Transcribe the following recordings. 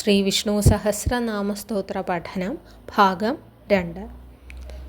ശ്രീ വിഷ്ണു സഹസ്രനാമസ്തോത്ര പഠനം ഭാഗം രണ്ട്.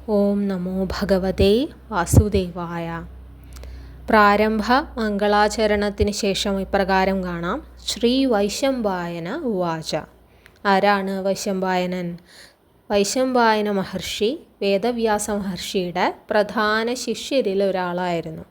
ഓം നമോ ഭഗവതേ വാസുദേവായ. പ്രാരംഭ മംഗളാചരണത്തിന് ശേഷം ഇപ്രകാരം കാണാം. ശ്രീ വൈശംപായന ഉവാച. ആരാണ് വൈശംപായനൻ? വൈശംപായന മഹർഷി വേദവ്യാസ മഹർഷിയുടെ പ്രധാന ശിഷ്യരിൽ ഒരാളായിരുന്നു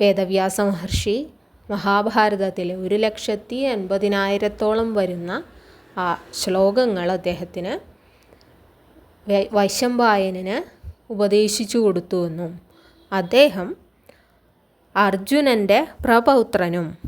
വേദവ്യാസ മഹർഷി മഹാഭാരതത്തിൽ ഒരു ലക്ഷത്തി എൺപതിനായിരത്തോളം വരുന്ന ആ ശ്ലോകങ്ങൾ അദ്ദേഹത്തിന് വൈ- വൈശംപായനന് ഉപദേശിച്ചു കൊടുത്തുവെന്നും അദ്ദേഹം അർജുനന്റെ പ്രപൗത്രനും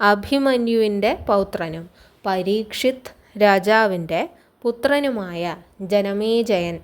അഭിമന്യുവിന്റെ പൗത്രനും പരീക്ഷിത് രാജാവിന്റെ പുത്രനുമായ ജനമേജയൻ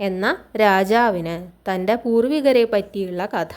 എന്ന രാജാവിന് തന്റെ പൂർവികരെ പറ്റിയുള്ള കഥ.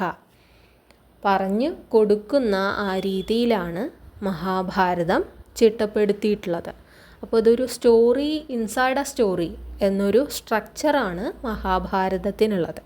പറഞ്ഞു കൊടുക്കുന്ന ആ രീതിയിലാണ് മഹാഭാരതം ചിട്ടപ്പെടുത്തിയിട്ടുള്ളത്. അപ്പോൾ ഇതൊരു സ്റ്റോറി ഇൻസൈഡ് എ സ്റ്റോറി എന്നൊരു സ്ട്രക്ചറാണ് മഹാഭാരതത്തിനുള്ളത്.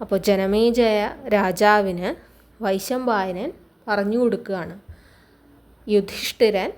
അപ്പോൾ ജനമേജയ രാജാവിന് വൈശംപായനൻ പറഞ്ഞു കൊടുക്കുകയാണ്. യുധിഷ്ഠിരൻ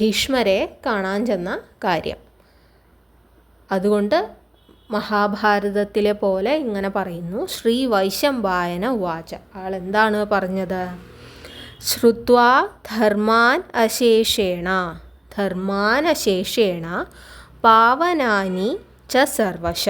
ഭീഷ്മരെ കാണാൻ ചെന്ന കാര്യം. അതുകൊണ്ട് മഹാഭാരതത്തിലെ പോലെ ഇങ്ങനെ പറയുന്നു ശ്രീ വൈശംപായന വാച ആൾ എന്താണ് പറഞ്ഞത്? ശ്രുത്വാ ധർമാൻ അശേഷേണ. ധർമാൻ അശേഷേണ പാവനാനി ച സർവശ.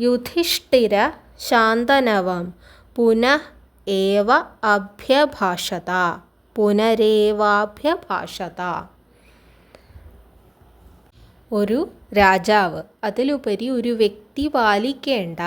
യുധിഷ്ഠിര ശാന്തനവം പുനഃ ഏവ അഭ്യഭാഷത. പുനരേവാഭ്യഭാഷത. ഒരു രാജാവ്. അതിലുപരി ഒരു വ്യക്തി പാലിക്കേണ്ട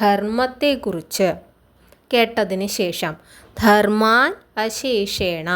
ധർമ്മത്തെക്കുറിച്ച് കേട്ടതിന് ശേഷം ധർമാൻ അശേഷേണ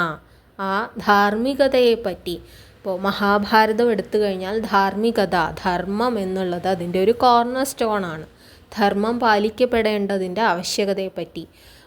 ആ ധാർമ്മികതയെപ്പറ്റി ഇപ്പോൾ മഹാഭാരതം എടുത്തു കഴിഞ്ഞാൽ ധാർമ്മികത ധർമ്മം എന്നുള്ളത് അതിന്റെ ഒരു കോർണർ സ്റ്റോൺ ആണ്. ധർമ്മം പാലിക്കപ്പെടേണ്ടതിന്റെ ആവശ്യകതയെപ്പറ്റി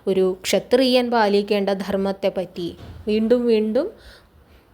ഒരു ക്ഷത്രിയൻ പാലിക്കേണ്ട ധർമ്മത്തെപ്പറ്റി വീണ്ടും വീണ്ടും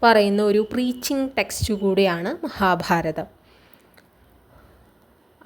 പറയുന്ന ഒരു പ്രീച്ചിങ് ടെക്സ്റ്റ് കൂടിയാണ് മഹാഭാരതം.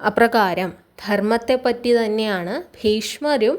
അപ്രകാരം ധർമ്മത്തെപ്പറ്റി തന്നെയാണ് ഭീഷ്മരും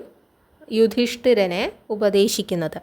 യുധിഷ്ഠിരനെ ഉപദേശിക്കുന്നത്.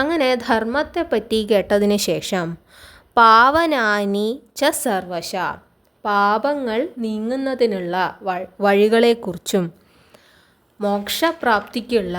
അങ്ങനെ ധർമ്മത്തെപ്പറ്റി കേട്ടതിന് ശേഷം പാവനാനി ച സർവശ പാപങ്ങൾ നീങ്ങുന്നതിനുള്ള വഴികളെക്കുറിച്ചും മോക്ഷപ്രാപ്തിക്കുള്ള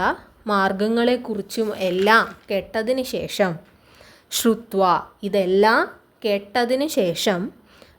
മാർഗങ്ങളെക്കുറിച്ചും എല്ലാം കേട്ടതിന് ശേഷം ശ്രുത്വ. ഇതെല്ലാം കേട്ടതിന് ശേഷം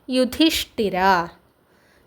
യുധിഷ്ഠിര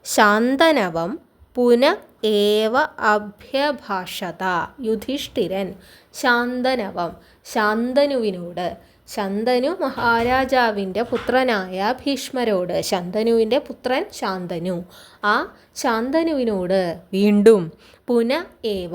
ശാന്തനവം പുന ഏവ അഭ്യഭാഷത. യുധിഷ്ഠിരൻ ശാന്തനവം ശാന്തനുവിനോട് ശന്തനു മഹാരാജാവിന്റെ പുത്രനായ ഭീഷ്മരോട് ശന്തനുവിന്റെ പുത്രൻ ശാന്തനു. ആ ശാന്തനുവിനോട് വീണ്ടും പുന ഏവ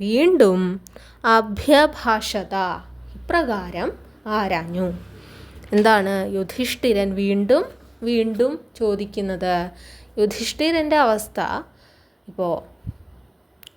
വീണ്ടും അഭ്യഭാഷത. ഇപ്രകാരം ആരാഞ്ഞു? എന്താണ് യുധിഷ്ഠിരൻ വീണ്ടും വീണ്ടും ചോദിക്കുന്നത്? യുധിഷ്ഠിരന്റെ അവസ്ഥ ഇപ്പോൾ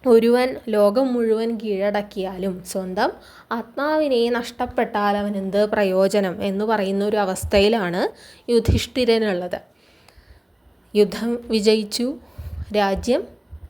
ഒരുവൻ ലോകം മുഴുവൻ കീഴടക്കിയാലും സ്വന്തം ആത്മാവിനെ നഷ്ടപ്പെട്ടാൽ അവൻ എന്ത് പ്രയോജനം എന്ന് പറയുന്ന ഒരു അവസ്ഥയിലാണ് യുധിഷ്ഠിരനുള്ളത്. യുദ്ധം വിജയിച്ചു രാജ്യം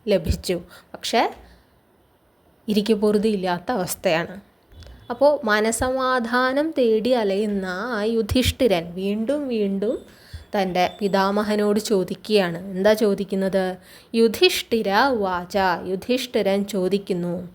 ലഭിച്ചു. പക്ഷേ ഇരിക്കപ്പൊറുതിയില്ലാത്ത അവസ്ഥയാണ്. അപ്പോൾ മനസമാധാനം തേടി അലയുന്ന ആ യുധിഷ്ഠിരൻ വീണ്ടും വീണ്ടും തന്റെ പിതാമഹനോട് ചോദിക്കുകയാണ്. എന്താ ചോദിക്കുന്നത്? യുധിഷ്ഠിര വാച. യുധിഷ്ഠിരൻ ചോദിക്കുന്നു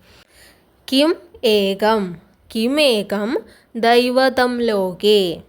കിം ഏകം? കിമേകം ദൈവതം ലോകേ.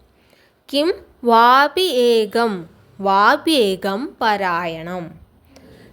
കിം വാപി ഏകം? വാപി ഏകം? പരായണം.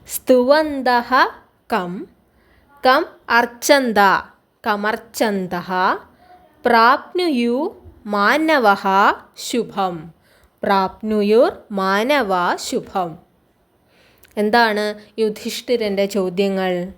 സ്തുവന്ത കം. കം അർച്ചന്ത. കമർച്ചന്ത പ്രാപ്നുയു മാനവ ശുഭം. പ്രാപ്നുയുർ മാനവ ശുഭം. എന്താണ് യുധിഷ്ഠിരന്റെ ചോദ്യങ്ങൾ?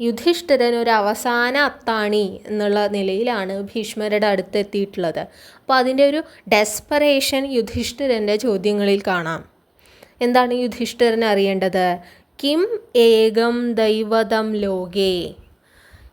യുധിഷ്ഠിരൻ ഒരു അവസാന അത്താണി എന്നുള്ള നിലയിലാണ് ഭീഷ്മരുടെ അടുത്തെത്തിയിട്ടുള്ളത്. അപ്പോൾ അതിന്റെ ഒരു ഡെസ്പറേഷൻ യുധിഷ്ഠിരന്റെ ചോദ്യങ്ങളിൽ കാണാം. എന്താണ് യുധിഷ്ഠിരൻ അറിയേണ്ടത്? കിം ഏകം ദൈവതം ലോകേ.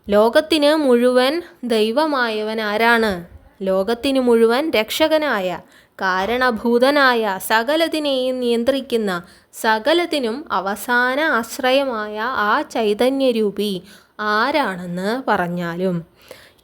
ലോകത്തിന് മുഴുവൻ ദൈവമായവൻ ആരാണ്? ലോകത്തിന് മുഴുവൻ രക്ഷകനായ കാരണഭൂതനായ സകലതിനെയും നിയന്ത്രിക്കുന്ന സകലത്തിനും അവസാന ആശ്രയമായ ആ ചൈതന്യരൂപി ആരാണെന്ന് പറഞ്ഞാലും.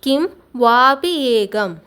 കിം വാപിയേകം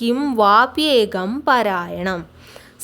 കിം വാപ്യേകം പരായണം.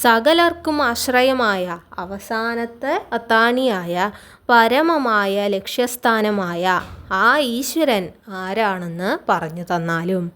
സകലർക്കും ആശ്രയമായ അവസാനത്തെ അത്താണിയായ പരമമായ ലക്ഷ്യസ്ഥാനമായ ആ ഈശ്വരൻ ആരാണെന്ന് പറഞ്ഞു തന്നാലും.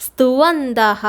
സ്തുവന്തഹ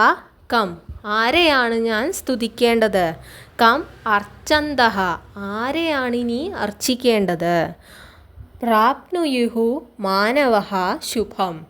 കം. ആരെയാണ് ഞാൻ സ്തുതിക്കേണ്ടത്? കം. അർച്ചന്തഹ ആരെയാണ് ഇനി അർച്ചിക്കേണ്ടത്? പ്രാപ്നുയുഹു മാനവ ശുഭം.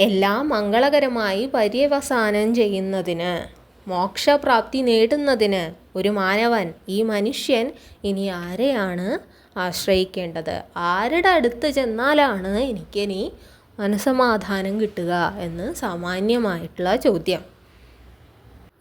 എല്ലാം മംഗളകരമായി പര്യവസാനം ചെയ്യുന്നതിന്. മോക്ഷപ്രാപ്തി നേടുന്നതിന് ഒരു മാനവൻ ഈ മനുഷ്യൻ ഇനി ആരെയാണ് ആശ്രയിക്കേണ്ടത്? ആരുടെ അടുത്ത് ചെന്നാലാണ് എനിക്കിനി മനസമാധാനം കിട്ടുക എന്ന് സാമാന്യമായിട്ടുള്ള ചോദ്യം.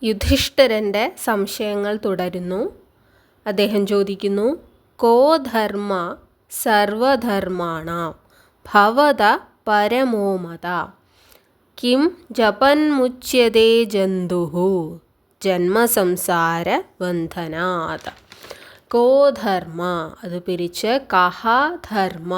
യുധിഷ്ഠിരന്റെ സംശയങ്ങൾ തുടരുന്നു. അദ്ദേഹം ചോദിക്കുന്നു കോ ധർമ്മ സർവധർമാണാം ഭവത പരമോമത കിം ജപന്മുച്യതേ ജന്തു. ജന്മസംസാര ബന്ധനാത് കോ ധർമ്മ അത് പിരിച്ച് കഹ ധർമ്മ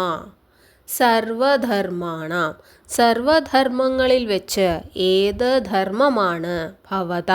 സർവധർമാണാം. സർവധർമ്മങ്ങളിൽ വെച്ച് ഏത് ധർമ്മമാണ് ഭവത?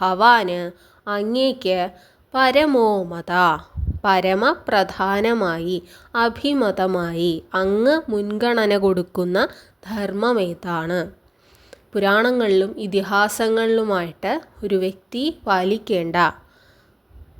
ഭവാന് അങ്ങേക്ക് പരമോമത. പരമപ്രധാനമായി അഭിമതമായി അങ്ങ് മുൻഗണന കൊടുക്കുന്ന ധർമ്മമേതാണ്? പുരാണങ്ങളിലും ഇതിഹാസങ്ങളിലുമായിട്ട് ഒരു വ്യക്തി പാലിക്കേണ്ട.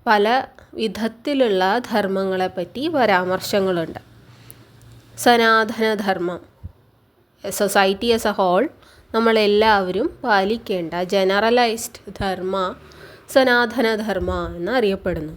പല വിധത്തിലുള്ള ധർമ്മങ്ങളെപ്പറ്റി പരാമർശങ്ങളുണ്ട്. സനാതനധർമ്മം സൊസൈറ്റി ആസ് എ ഹോൾ നമ്മളെല്ലാവരും പാലിക്കേണ്ട ജനറലൈസ്ഡ് ധർമ്മ സനാതനധർമ്മ എന്നറിയപ്പെടുന്നു.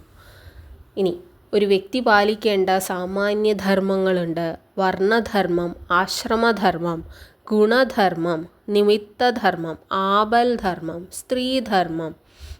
ഇനി ഒരു വ്യക്തി പാലിക്കേണ്ട സാമാന്യ ധർമ്മങ്ങളുണ്ട്. വർണധർമ്മം ആശ്രമധർമ്മം ഗുണധർമ്മം നിമിത്തധർമ്മം ആപൽധർമ്മം സ്ത്രീധർമ്മം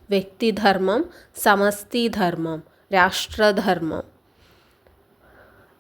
വ്യക്തിധർമ്മം സമസ്തിധർമ്മം രാഷ്ട്രധർമ്മം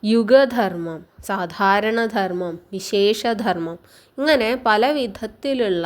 യുഗധർമ്മം സാധാരണധർമ്മം വിശേഷധർമ്മം. ഇങ്ങനെ പല വിധത്തിലുള്ള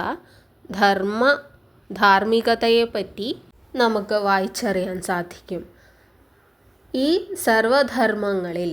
ധർമ്മ ധാർമ്മികതയെപ്പറ്റി നമുക്ക് വായിച്ചറിയാൻ സാധിക്കും. ഈ സർവധർമ്മങ്ങളിൽ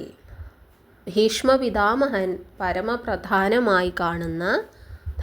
ഭീഷ്മപിതാമഹൻ പരമപ്രധാനമായി കാണുന്ന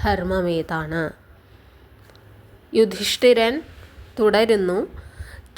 ധർമ്മമേതാണ്. യുധിഷ്ഠിരൻ തുടരുന്നു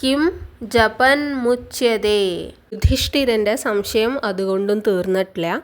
കിം ജപൻ മുച്യതേ യുധിഷ്ഠിരന്റെ സംശയം അതുകൊണ്ടും തീർന്നിട്ടില്ല.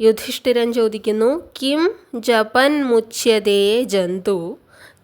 യുധിഷ്ഠിരൻ ചോദിക്കുന്നു കിം ജപൻ മുച്യതേ ജന്തു?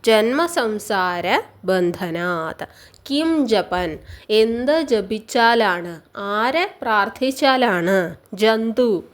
ജന്മസംസാര ബന്ധനാത് കിം ജപൻ. എന്ത് ജപിച്ചാലാണ്? ആരെ പ്രാർത്ഥിച്ചാലാണ്? ജന്തു.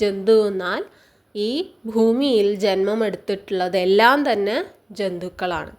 ജന്തു എന്നാൽ ഈ ഭൂമിയിൽ ജന്മമെടുത്തിട്ടുള്ളതെല്ലാം തന്നെ ജന്തുക്കളാണ്.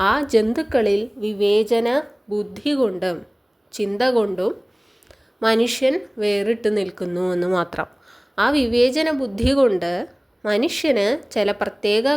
ആ ജന്തുക്കളിൽ വിവേചന ബുദ്ധി കൊണ്ടും ചിന്ത കൊണ്ടും മനുഷ്യൻ വേറിട്ട് നിൽക്കുന്നു എന്ന് മാത്രം. ആ വിവേചന ബുദ്ധി കൊണ്ട് മനുഷ്യന് ചില പ്രത്യേക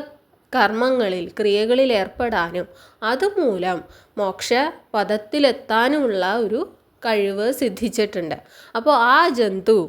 കർമ്മങ്ങളിൽ ക്രിയകളിൽ ഏർപ്പെടാനും അതുമൂലം മോക്ഷ പദത്തിലെത്താനുമുള്ള ഒരു കഴിവ് സിദ്ധിച്ചിട്ടുണ്ട്. അപ്പോൾ ആ ജന്തു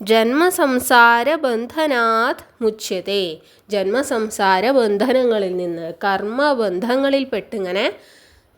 ജന്മസംസാര ബന്ധനാത് മുച്യതേ. ജന്മസംസാര ബന്ധനങ്ങളിൽ നിന്ന് കർമ്മബന്ധങ്ങളിൽ പെട്ടിങ്ങനെ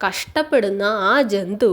കഷ്ടപ്പെടുന്ന ആ ജന്തു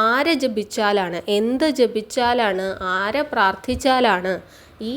ആരെ ജപിച്ചാലാണ് എന്ത് ജപിച്ചാലാണ് ആരെ പ്രാർത്ഥിച്ചാലാണ് ഈ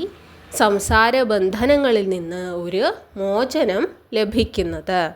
സംസാര ബന്ധനങ്ങളിൽ നിന്ന് ഒരു മോചനം ലഭിക്കുന്നത്.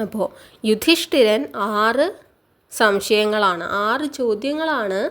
അപ്പോൾ യുധിഷ്ഠിരൻ ആറ് സംശയങ്ങളാണ് ആറ് ചോദ്യങ്ങളാണ്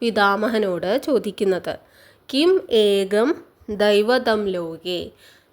പിതാമഹനോട് ചോദിക്കുന്നത്. കിം ഏകം ദൈവതം ലോകേ?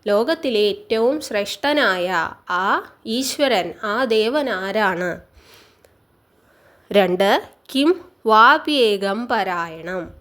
ലോകത്തിലെ ഏറ്റവും ശ്രേഷ്ഠനായ ആ ഈശ്വരൻ ആ ദേവൻ ആരാണ്? രണ്ട് കിം വാപ്യേകം പരായണം.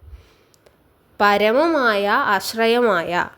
പരമമായ ആശ്രയമായ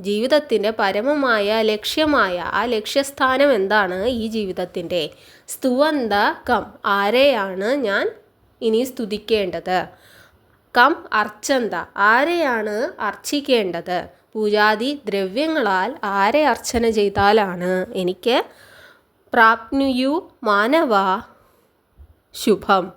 ജീവിതത്തിന്റെ പരമമായ ലക്ഷ്യമായ ആ ലക്ഷ്യസ്ഥാനം എന്താണ് ഈ ജീവിതത്തിന്റെ? സ്തുവന്ത കം ആരെയാണ് ഞാൻ ഇനി സ്തുതിക്കേണ്ടത്? കം അർച്ചന്ത ആരെയാണ് അർച്ചിക്കേണ്ടത്? പൂജാതി ദ്രവ്യങ്ങളാൽ ആരെ അർച്ചന ചെയ്താലാണ്? എനിക്ക് പ്രാപ്നുയു മാനവ ശുഭം.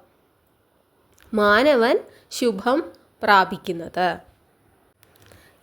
മാനവൻ ശുഭം പ്രാപിക്കുന്നത്.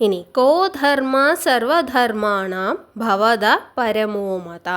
ഇനി കോധർമ്മ സർവധർമാണാം ഭവത പരമോമത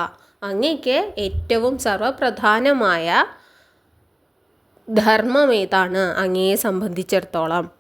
അങ്ങയ്ക്ക് ഏറ്റവും സർവപ്രധാനമായ ധർമ്മം ഏതാണ്? അങ്ങയെ സംബന്ധിച്ചിടത്തോളം.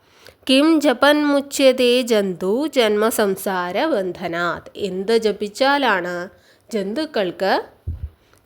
കിം ജപൻ മുച്യതേ ജന്തു ജന്മസംസാര ബന്ധനാത്. എന്ത് ജപിച്ചാലാണ് ജന്തുക്കൾക്ക്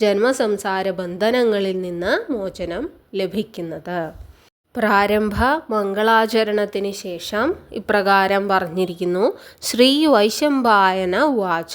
ജന്മസംസാര ബന്ധനങ്ങളിൽ നിന്ന് മോചനം ലഭിക്കുന്നത്? പ്രാരംഭ മംഗളാചരണത്തിന് ശേഷം ഇപ്രകാരം പറഞ്ഞിരിക്കുന്നു. ശ്രീ വൈശംപായന വാച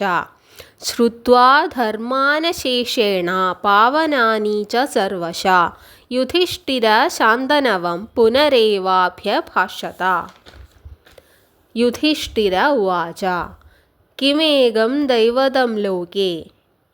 ശ്രുത്വാ ധർമാനശേഷേണ പാവനാനി ച സർവശ. യുധിഷ്ഠിര ശാന്തനവം പുനരേവാഭ്യഭാഷത യുധിഷ്ഠിര ഉവാച. കിമേകം ദൈവതം ലോകേ.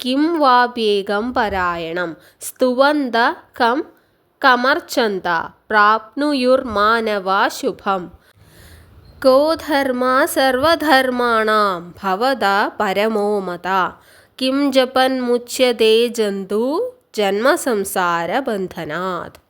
കിം വാപ്യേകം പരായണം. സ്തുവന്ത കം കമർച്ചന്ത പ്രാപ്നുയുർമാനവാ ശുഭം. കോധർമാ സർവധർമാണാം ഭവത പരമോ മത. കിം ജപൻ മുച്യത്തെ ജന്തു ജന്മസംസാര ബന്ധനാത്